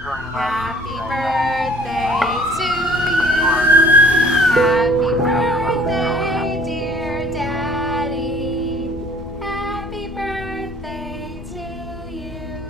Happy birthday to you. Happy birthday, dear Daddy. Happy birthday to you.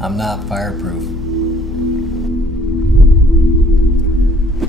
I'm not fireproof.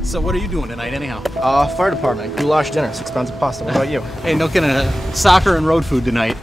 So what are you doing tonight, anyhow? Uh, fire department, goulash dinner, six pounds of pasta. What about you? Hey, no kidding. Uh, soccer and road food tonight.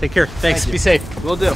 Take care. Thanks. Thank. Be safe. Will do.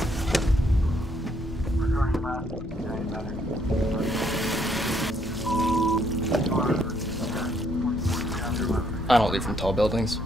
I don't leave from tall buildings.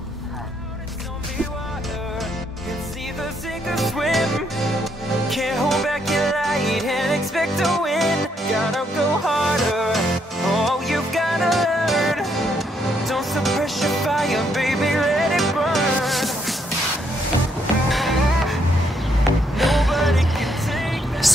Can't hold back your light and expect win.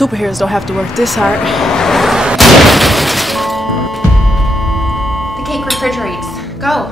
Superheroes don't have to work this hard. The cake refrigerates. Go.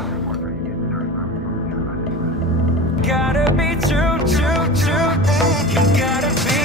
Gotta be true, true, true. You gotta be.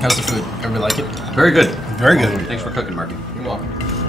How's the food? Everybody like it? Very good. Very good. Thanks for cooking, Marky. You're welcome.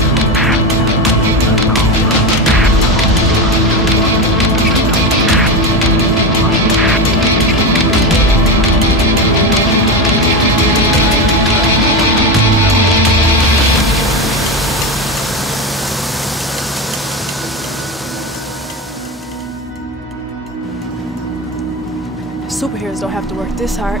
Superheroes don't have to work this hard.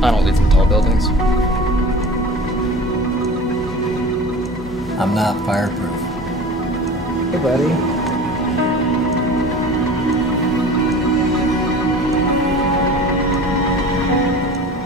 I don't leave from tall buildings. I'm not fireproof. Hey, buddy.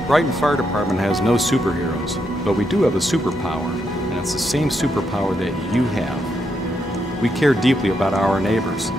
Brighton Fire Department has no superheroes, but we do have a superpower, and it's the same superpower that you have. We care deeply about our neighbors.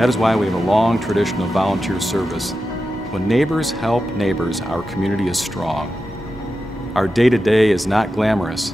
That is why we have a long tradition of volunteer service. When neighbors help neighbors, our community is strong. Our day to day is not glamorous.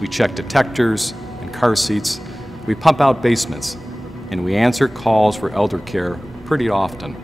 We check detectors and car seats, we pump out basements, and we answer calls for elder care pretty often.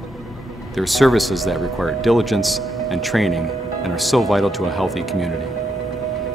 There are services that require diligence and training and are so vital to a healthy community.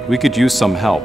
We could use some help.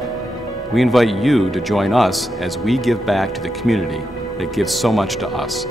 We invite you to join us as we give back to the community that gives so much to us.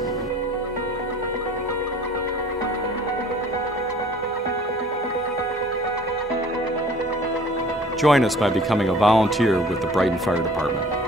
Join us by becoming a volunteer with the Brighton Fire Department.